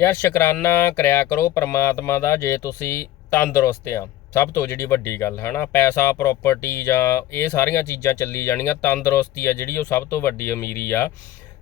ਯਾਰ ਸ਼ੁਕਰਾਨਾ ਕਰਿਆ ਕਰੋ ਪ੍ਰਮਾਤਮਾ ਦਾ ਜੇ ਤੁਸੀਂ ਤੰਦਰੁਸਤ ਆ। ਸਭ ਤੋਂ ਜਿਹੜੀ ਵੱਡੀ ਗੱਲ ਹੈ ਨਾ ਪੈਸਾ ਪ੍ਰਾਪਰਟੀ ਜਾਂ ਇਹ ਸਾਰੀਆਂ ਚੀਜ਼ਾਂ ਚੱਲੀ ਜਾਣੀਆਂ, ਤੰਦਰੁਸਤੀ ਆ ਜਿਹੜੀ, ਉਹ ਸਭ ਤੋਂ ਵੱਡੀ ਅਮੀਰੀ ਆ।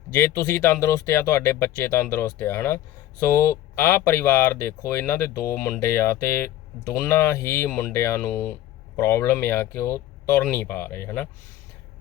ਜੇ ਤੁਸੀਂ ਤੰਦਰੁਸਤ ਆ, ਤੁਹਾਡੇ ਬੱਚੇ ਤੰਦਰੁਸਤ ਆ, ਹਨਾ? ਸੋ ਆਹ ਪਰਿਵਾਰ ਦੇਖੋ, ਇਹਨਾਂ ਦੇ ਦੋ ਮੁੰਡੇ ਆ ਤੇ ਦੋਨਾਂ ਹੀ ਮੁੰਡਿਆਂ ਨੂੰ ਪ੍ਰੋਬਲਮ ਆ ਕਿ ਉਹ ਤੁਰ ਨਹੀਂ ਪਾ ਰਹੇ, ਹਨਾ?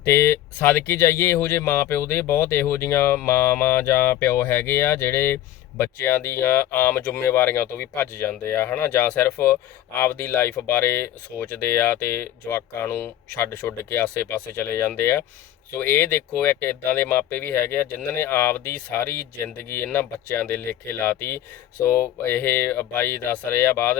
ਤੇ ਸਦਕੇ ਜਾਈਏ ਇਹੋ ਜਿਹੇ ਮਾਪਿਓ ਦੇ, ਬਹੁਤ ਇਹੋ ਜੀਆਂ ਮਾਵਾਂ ਜਾਂ ਪਿਓ ਹੈਗੇ ਆ, ਜਿਹੜੇ ਬੱਚਿਆਂ ਦੀਆਂ ਆਮ ਜ਼ਿੰਮੇਵਾਰੀਆਂ ਤੋਂ ਵੀ ਭੱਜ ਜਾਂਦੇ ਆ, ਹਨਾ? ਜਾਂ ਸਿਰਫ ਆਪਦੀ ਲਾਈਫ ਬਾਰੇ ਸੋਚਦੇ ਆ ਤੇ ਜਵਾਕਾਂ ਨੂੰ ਛੱਡ ਛੁੱਡ ਕੇ ਆਸੇ-ਪਾਸੇ ਚਲੇ ਜਾਂਦੇ ਆ। ਸੋ ਇਹ ਦੇਖੋ, ਇੱਕ ਇਦਾਂ ਦੇ ਮਾਪੇ ਵੀ ਹੈਗੇ ਆ, ਜਿਨ੍ਹਾਂ ਨੇ ਆਪਦੀ ਸਾਰੀ ਜ਼ਿੰਦਗੀ ਇਹਨਾਂ ਬੱਚਿਆਂ ਦੇ ਲੇਖੇ ਲਾਤੀ। ਸੋ ਇਹ ਬਾਈ ਦੱਸ ਰਹੇ ਆ ਬਾਅਦ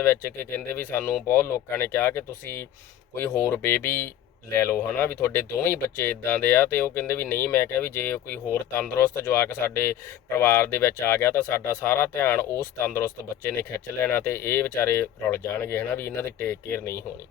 ਵਿੱਚ ਕਿ ਕਹਿੰਦੇ ਵੀ ਸਾਨੂੰ ਬਹੁਤ ਲੋਕਾਂ ਨੇ ਕਿਹਾ ਕਿ ਤੁਸੀਂ ਕੋਈ ਹੋਰ ਬੇਬੀ ਲੈ ਲਓ ਹਨਾ, ਵੀ ਤੁਹਾਡੇ ਦੋਵੇਂ ਬੱਚੇ ਇਦਾਂ ਦੇ ਆ ਤੇ ਉਹ ਕਹਿੰਦੇ ਵੀ ਨਹੀਂ, ਮੈਂ ਕਿਹਾ ਵੀ ਜੇ ਕੋਈ ਹੋਰ ਤੰਦਰੁਸਤ ਜਵਾਕ ਸਾਡੇ ਪਰਿਵਾਰ ਦੇ ਵਿੱਚ ਆ ਗਿਆ ਤਾਂ ਸਾਡਾ ਸਾਰਾ ਧਿਆਨ ਉਸ ਤੰਦਰੁਸਤ ਬੱਚੇ ਨੇ ਖਿੱਚ ਲੈਣਾ ਤੇ ਇਹ ਵਿਚਾਰੇ ਰੁਲ ਜਾਣਗੇ ਹਨਾ, ਵੀ ਇਹਨਾਂ ਦੀ ਟੇਕ ਕੇਅਰ ਨਹੀਂ ਹੋਣੀ।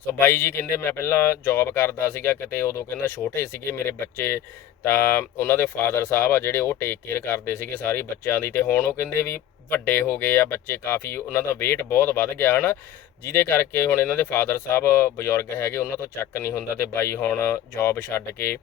ਸੋ ਬਾਈ ਜੀ ਕਹਿੰਦੇ ਮੈਂ ਪਹਿਲਾਂ ਜੌਬ ਕਰਦਾ ਸੀਗਾ ਕਿਤੇ, ਉਦੋਂ ਕਹਿੰਦਾ ਛੋਟੇ ਸੀਗੇ ਮੇਰੇ ਬੱਚੇ, ਤਾਂ ਉਹਨਾਂ ਦੇ ਫਾਦਰ ਸਾਹਿਬ ਆ ਜਿਹੜੇ ਉਹ ਟੇਕ ਕੇਅਰ ਕਰਦੇ ਸੀਗੇ ਸਾਰੀ ਬੱਚਿਆਂ ਦੀ ਤੇ ਹੁਣ ਉਹ ਕਹਿੰਦੇ ਵੀ ਵੱਡੇ ਹੋ ਗਏ ਆ, ਬੱਚੇ ਕਾਫੀ, ਉਹਨਾਂ ਦਾ weight ਬਹੁਤ ਵੱਧ ਗਿਆ, ਹਨਾ। ਜਿਹਦੇ ਕਰਕੇ ਹੁਣ ਇਹਨਾਂ ਦੇ ਫਾਦਰ ਸਾਹਿਬ ਬਜ਼ੁਰਗ ਹੈਗੇ, ਉਹਨਾਂ ਤੋਂ ਚੱਕ ਨਹੀਂ ਹੁੰਦਾ ਤੇ ਬਾਈ ਹੁਣ ਜੌਬ ਛੱਡ ਕੇ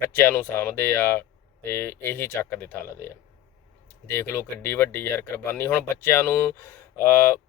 ਬੱਚਿਆਂ ਨੂੰ ਸਾਂਭਦੇ ਆ ਤੇ ਇਹੀ ਚੱਕ ਦੇ ਥੱਲਦੇ ਆ। ਦੇਖ ਲਓ ਕਿੱਡੀ ਵੱਡੀ ਯਾਰ ਕੁਰਬਾਨੀ। ਹੁਣ ਬੱਚਿਆਂ ਨੂੰ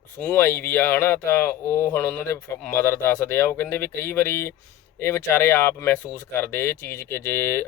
ਸੂਹ ਆਈ ਵੀ ਆ, ਹਨਾ, ਤਾਂ ਉਹ ਹੁਣ ਉਹਨਾਂ ਦੇ ਮਦਰ ਦੱਸਦੇ ਆ, ਉਹ ਕਹਿੰਦੇ ਵੀ ਕਈ ਵਾਰੀ ਇਹ ਵਿਚਾਰੇ ਆਪ ਮਹਿਸੂਸ ਕਰਦੇ, ਇਹ ਚੀਜ਼ ਕਿ ਜੇ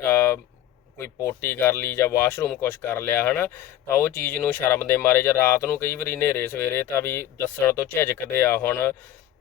ਕੋਈ ਪੋਟੀ ਕਰ ਲਈ ਜਾਂ ਵਾਸ਼ਰੂਮ ਕੁਛ ਕਰ ਲਿਆ, ਹਨਾ, ਤਾਂ ਉਹ ਚੀਜ਼ ਨੂੰ ਸ਼ਰਮ ਦੇ ਮਾਰੇ ਜਾਂ ਰਾਤ ਨੂੰ ਕਈ ਵਾਰੀ ਹਨੇਰੇ ਸਵੇਰੇ ਤਾਂ ਵੀ ਦੱਸਣ ਤੋਂ ਝਿਜਕਦੇ ਆ ਹੁਣ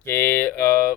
ਕਿ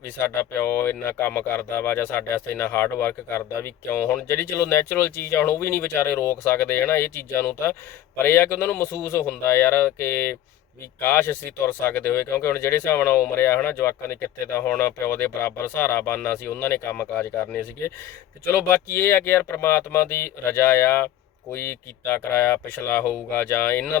ਵੀ ਸਾਡਾ ਪਿਓ ਇੰਨਾ ਕੰਮ ਕਰਦਾ ਵਾ ਜਾਂ ਸਾਡੇ ਵਾਸਤੇ ਇੰਨਾ ਹਾਰਡ ਵਰਕ ਕਰਦਾ ਵੀ ਕਿਉਂ? ਹੁਣ ਜਿਹੜੀ ਚਲੋ ਨੈਚੁਰਲ ਚੀਜ਼ ਆ, ਹੁਣ ਉਹ ਵੀ ਨਹੀਂ ਵਿਚਾਰੇ ਰੋਕ ਸਕਦੇ, ਹਨਾ, ਇਹ ਚੀਜ਼ਾਂ ਨੂੰ ਤਾਂ, ਪਰ ਇਹ ਆ ਕਿ ਉਹਨਾਂ ਨੂੰ ਮਹਿਸੂਸ ਹੁੰਦਾ ਯਾਰ ਕਿ ਵੀ ਕਾਸ਼ ਅਸੀਂ ਤੁਰ ਸਕਦੇ ਹੋਏ, ਕਿਉਂਕਿ ਹੁਣ ਜਿਹੜੇ ਹਿਸਾਬ ਨਾਲ ਉਮਰ ਆ, ਹਨਾ, ਜਵਾਕਾਂ ਦੇ ਕਿੱਥੇ ਤਾਂ ਹੁਣ ਪਿਓ ਦੇ ਬਰਾਬਰ ਸਹਾਰਾ ਬਣਨਾ ਸੀ, ਉਹਨਾਂ ਨੇ ਕੰਮਕਾਜ ਕਰਨੇ ਸੀਗੇ। ਤੇ ਚਲੋ ਬਾਕੀ ਇਹ ਆ ਕਿ ਯਾਰ ਪ੍ਰਮਾਤਮਾ ਦੀ ਰਜ਼ਾ ਆ, ਕੋਈ ਕੀਤਾ ਕਰਾਇਆ ਪਿਛਲਾ ਹੋਊਗਾ ਜਾਂ ਇਹਨਾਂ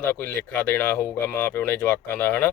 ਦਾ ਕੋਈ ਲੇਖਾ ਦੇਣਾ ਹੋਊਗਾ ਮਾਂ ਪਿਓ ਨੇ ਜਵਾਕਾਂ ਦਾ, ਹਨਾ।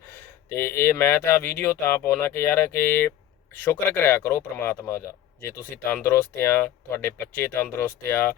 ਤੇ ਇਹ ਮੈਂ ਤਾਂ ਵੀਡੀਓ ਤਾਂ ਪਾਉਣਾ ਕਿ ਯਾਰ ਕਿ ਸ਼ੁਕਰ ਕਰਿਆ ਕਰੋ ਪ੍ਰਮਾਤਮਾ ਦਾ। ਜੇ ਤੁਸੀਂ ਤੰਦਰੁਸਤ ਆ, ਤੁਹਾਡੇ ਬੱਚੇ ਤੰਦਰੁਸਤ ਆ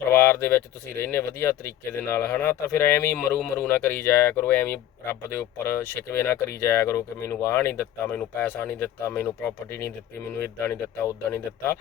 ਪਰਿਵਾਰ ਦੇ ਵਿੱਚ ਤੁਸੀਂ ਰਹਿੰਦੇ ਵਧੀਆ ਤਰੀਕੇ ਦੇ ਨਾਲ, ਹਨਾ? ਤਾਂ ਫਿਰ ਐਵੇਂ ਮਰੂ ਮਰੂ ਨਾ ਕਰੀ ਜਾਇਆ ਕਰੋ, ਐਵੇਂ ਰੱਬ ਦੇ ਉੱਪਰ ਸ਼ਿਕਵੇ ਨਾ ਕਰੀ ਜਾਇਆ ਕਰੋ ਕਿ ਮੈਨੂੰ ਆਹ ਨਹੀਂ ਦਿੱਤਾ, ਮੈਨੂੰ ਪੈਸਾ ਨਹੀਂ ਦਿੱਤਾ, ਮੈਨੂੰ ਪ੍ਰਾਪਰਟੀ ਨਹੀਂ ਦਿੱਤੀ, ਮੈਨੂੰ ਇਦਾਂ ਨਹੀਂ ਦਿੱਤਾ ਉਦਾਂ ਨਹੀਂ ਦਿੱਤਾ।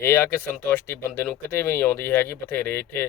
ਇਹ ਆ ਕਿ ਸੰਤੁਸ਼ਟੀ ਬੰਦੇ ਨੂੰ ਕਿਤੇ ਵੀ ਨਹੀਂ ਆਉਂਦੀ ਹੈਗੀ ਬਥੇਰੇ ਇੱਥੇ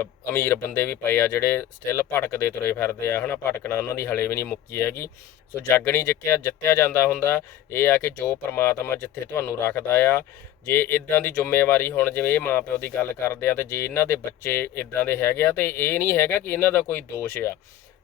ਅ, ਅਮੀਰ ਬੰਦੇ ਵੀ ਪਏ ਆ ਜਿਹੜੇ ਸਟਿਲ ਭਟਕਦੇ ਤੁਰੇ ਫਿਰਦੇ ਆ ਹਨਾ ਭਟਕਣਾ ਉਹਨਾਂ ਦੀ ਹਲੇ ਵੀ ਨਹੀਂ ਮੁੱਕੀ ਹੈਗੀ। ਸੋ ਜੱਗ ਨਹੀਂ ਜਿੱਕਿਆ ਜਿੱਤਿਆ ਜਾਂਦਾ ਹੁੰਦਾ। ਇਹ ਆ ਕਿ ਜੋ ਪ੍ਰਮਾਤਮਾ ਜਿੱਥੇ ਤੁਹਾਨੂੰ ਰੱਖਦਾ ਆ ਜੇ ਇਦਾਂ ਦੀ ਜ਼ਿੰਮੇਵਾਰੀ ਹੁਣ ਜਿਵੇਂ ਇਹ ਮਾਪਿਓ ਦੀ ਗੱਲ ਕਰਦੇ ਆ ਤੇ ਜੇ ਇਹਨਾਂ ਦੇ ਬੱਚੇ ਇਦਾਂ ਦੇ ਹੈਗੇ ਆ ਤੇ ਇਹ ਨਹੀਂ ਹੈਗਾ ਕਿ ਇਹਨਾਂ ਦਾ ਕੋਈ ਦੋਸ਼ ਆ।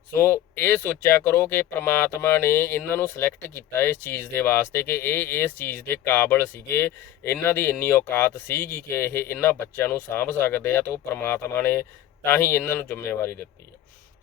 ਸੋ ਇਹ ਸੋਚਿਆ ਕਰੋ ਕਿ ਪ੍ਰਮਾਤਮਾ ਨੇ ਇਹਨਾਂ ਨੂੰ ਸਿਲੈਕਟ ਕੀਤਾ ਇਸ ਚੀਜ਼ ਦੇ ਵਾਸਤੇ ਕਿ ਇਹ ਇਸ ਚੀਜ਼ ਦੇ ਕਾਬਲ ਸੀਗੇ। ਇਹਨਾਂ ਦੀ ਇੰਨੀ ਔਕਾਤ ਸੀਗੀ ਕਿ ਇਹ ਇਹਨਾਂ ਬੱਚਿਆਂ ਨੂੰ ਸਾਂਭ ਸਕਦੇ ਆ ਤੇ ਉਹ ਪ੍ਰਮਾਤਮਾ ਨੇ ਤਾਂ ਹੀ ਇਹਨਾਂ ਨੂੰ ਜ਼ਿੰਮੇਵਾਰੀ ਦਿੱਤੀ ਆ।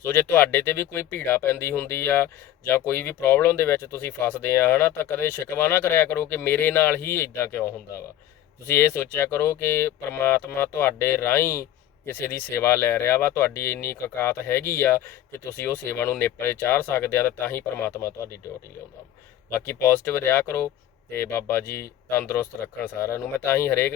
ਸੋ ਜੇ ਤੁਹਾਡੇ ਤੇ ਵੀ ਕੋਈ ਭੀੜਾ ਪੈਂਦੀ ਹੁੰਦੀ ਆ ਜਾਂ ਕੋਈ ਵੀ ਪ੍ਰੋਬਲਮ ਦੇ ਵਿੱਚ ਤੁਸੀਂ ਫਸਦੇ ਆ, ਹਨਾ, ਤਾਂ ਕਦੇ ਸ਼ਿਕਵਾ ਨਾ ਕਰਿਆ ਕਰੋ ਕਿ ਮੇਰੇ ਨਾਲ ਹੀ ਇਦਾਂ ਕਿਉਂ ਹੁੰਦਾ ਵਾ। ਤੁਸੀਂ ਇਹ ਸੋਚਿਆ ਕਰੋ ਕਿ ਪ੍ਰਮਾਤਮਾ ਤੁਹਾਡੇ ਰਾਹੀਂ ਕਿਸੇ ਦੀ ਸੇਵਾ ਲੈ ਰਿਹਾ ਵਾ, ਤੁਹਾਡੀ ਇੰਨੀ ਕਕਾਤ ਹੈਗੀ ਆ ਕਿ ਤੁਸੀਂ ਉਹ ਸੇਵਾ ਨੂੰ ਨੇਪਰੇ ਚਾੜ ਸਕਦੇ ਆ ਤੇ ਤਾਂ ਹੀ ਪਰਮਾਤਮਾ ਤੁਹਾਡੀ ਡਿਊਟੀ ਲਿਆਉਂਦਾ ਬਾਕੀ ਪੋਜ਼ਿਟਿਵ ਰਿਹਾ ਕਰੋ ਤੇ ਬਾਬਾ ਜੀ ਤੰਦਰੁਸਤ ਰੱਖਣ ਸਾਰਿਆਂ ਨੂੰ। ਮੈਂ ਤਾਂ ਹੀ ਹਰੇਕ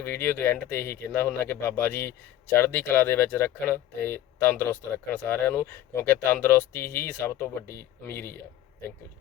ਵੀਡੀਓ ਦੇ ਐਂਡ ਤੇ ਇਹੀ ਕਹਿੰਦਾ ਹੁੰਦਾ ਕਿ ਬਾਬਾ ਜੀ ਚੜ੍ਹਦੀ ਕਲਾ ਦੇ ਵਿੱਚ ਰੱਖਣ ਤੇ ਤੰਦਰੁਸਤ ਰੱਖਣ ਸਾਰਿਆਂ ਨੂੰ, ਕਿਉਂਕਿ ਤੰਦਰੁਸਤੀ ਹੀ ਸਭ ਤੋਂ ਵੱਡੀ ਅਮੀਰੀ ਆ। ਥੈਂਕ ਯੂ ਜੀ।